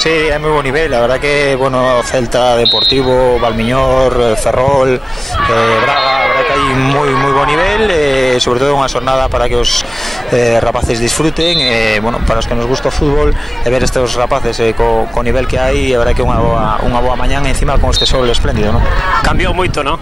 Sí, hay muy buen nivel, la verdad que, bueno, Celta, Deportivo, Valmiñor, eh, Ferrol, eh, Braga, la verdad que hay muy, muy buen nivel, eh, sobre todo una jornada para que os eh, rapaces disfruten, Eh, bueno, para os que nos gusta o fútbol, e ver estes rapaces eh, co, co nivel que hai, la verdad que unha boa, unha boa mañán encima con este sol espléndido, ¿no? Cambiou moito, ¿no?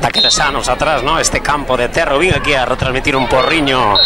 daqueles anos atrás, no? Este campo de terro vin aquí a retransmitir un porriño.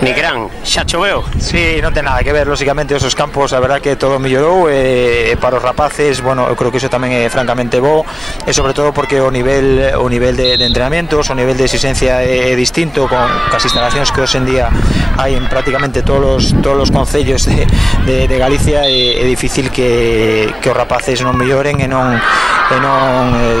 Nigrán, xa choveu? Sí, non ten nada que ver, lóxicamente, esos campos, a verdad que todo mellorou, eh, para os rapaces, bueno, eu creo que iso tamén é eh, francamente bo, e sobre todo porque o nivel o nivel de, de entrenamientos, o nivel de exigencia eh, é, é distinto, con as instalacións que hoxe en día hai en prácticamente todos os, todos os concellos de, de, de Galicia, e, é difícil que, que os rapaces non melloren e non e non eh,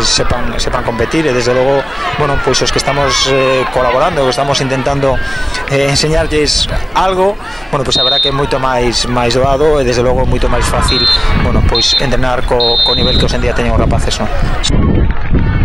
sepan sepan competir. E desde logo bueno, pois os que estamos eh, colaborando, que estamos intentando eh, enseñarlles algo, bueno, pois habrá que é moito máis máis doado e desde logo moito máis fácil, bueno, pois entrenar co, co nivel que hoxe en día teñen os rapaces, non?